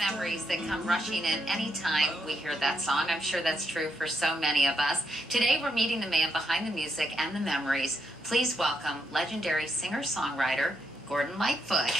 memories that come rushing in anytime we hear that song. I'm sure that's true for so many of us. Today we're meeting the man behind the music and the memories. Please welcome legendary singer-songwriter Gordon Lightfoot.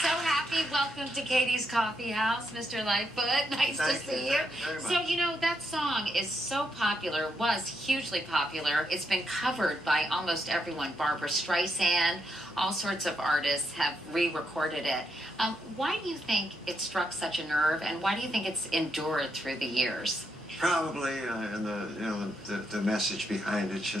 So happy. Welcome to Katie's Coffee House, Mr. Lightfoot. Nice Thank to see you you. So, you know, that song is so popular, was hugely popular. It's been covered by almost everyone. Barbra Streisand, all sorts of artists have re recorded it. Um, why do you think it struck such a nerve, and why do you think it's endured through the years? Probably, uh, and the you know the, the message behind it. You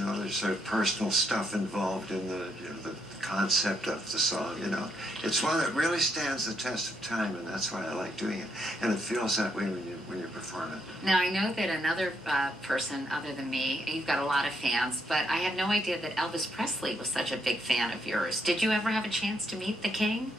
know, there's sort of personal stuff involved in the you know the concept of the song. You know, it's one that really stands the test of time, and that's why I like doing it. And it feels that way when you when you perform it. Now, I know that another uh, person other than me, you've got a lot of fans, but I had no idea that Elvis Presley was such a big fan of yours. Did you ever have a chance to meet the king?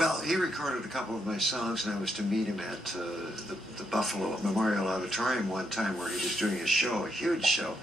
Well, he recorded a couple of my songs, and I was to meet him at uh, the, the Buffalo Memorial Auditorium one time where he was doing a show, a huge show,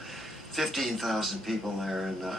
15,000 people there, and, uh,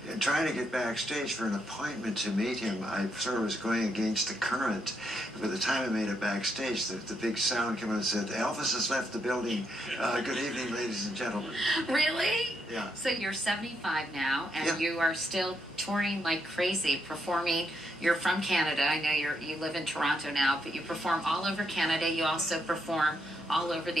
and trying to get backstage for an appointment to meet him, I sort of was going against the current. By the time I made it backstage, the, the big sound came on and said, Elvis has left the building. Uh, good evening, ladies and gentlemen. Really? Yeah. So you're 75 now, and Yeah. you are still touring like crazy, performing. You're from Canada. I know you're you live in Toronto now, but you perform all over Canada. You also perform all over the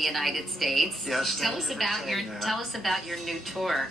United States. Yes, Tell us you about your that. tell us about your new tour.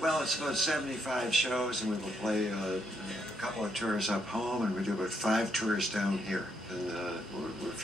Well, it's about 75 shows, and we will play uh, a couple of tours up home, and we do about five tours down here. And uh,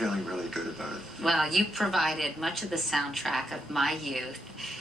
feeling really good about it. Well, you provided much of the soundtrack of my youth,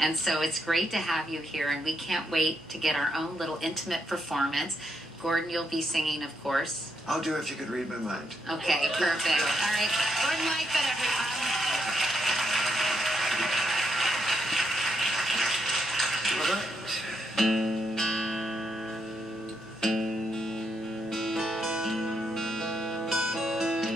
and so it's great to have you here, and we can't wait to get our own little intimate performance. Gordon, you'll be singing, of course. I'll do it if you could read my mind. Okay, perfect. All right, Gordon Lightfoot, everyone.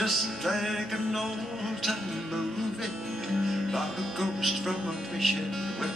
Just like an old time movie about a ghost from a fishing well.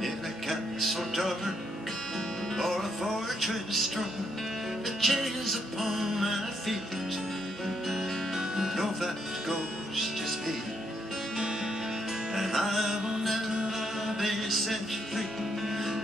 In a castle dark or a fortress strong, the chains upon my feet. Know that ghost is me and I will never be set free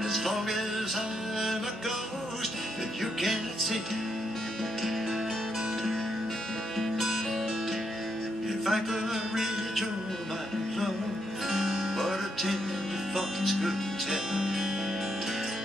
as long as I'm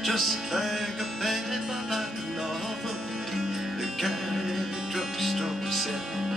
Just like a paperback novel, the kind in the drugstore sell.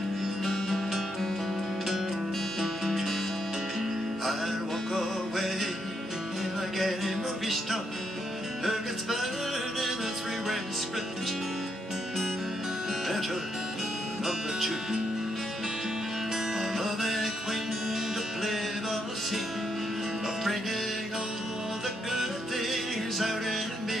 Bringing all the good things out in me.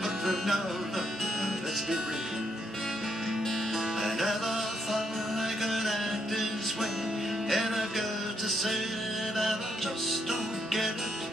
But for now, look, let's be real. I never thought I could act this way. And I've got to say that I just don't get it.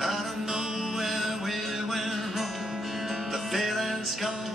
I don't know where we went wrong. The feeling's gone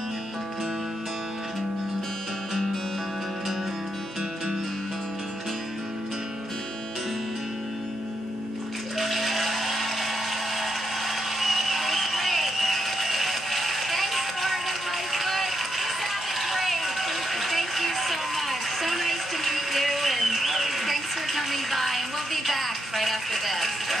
right after this.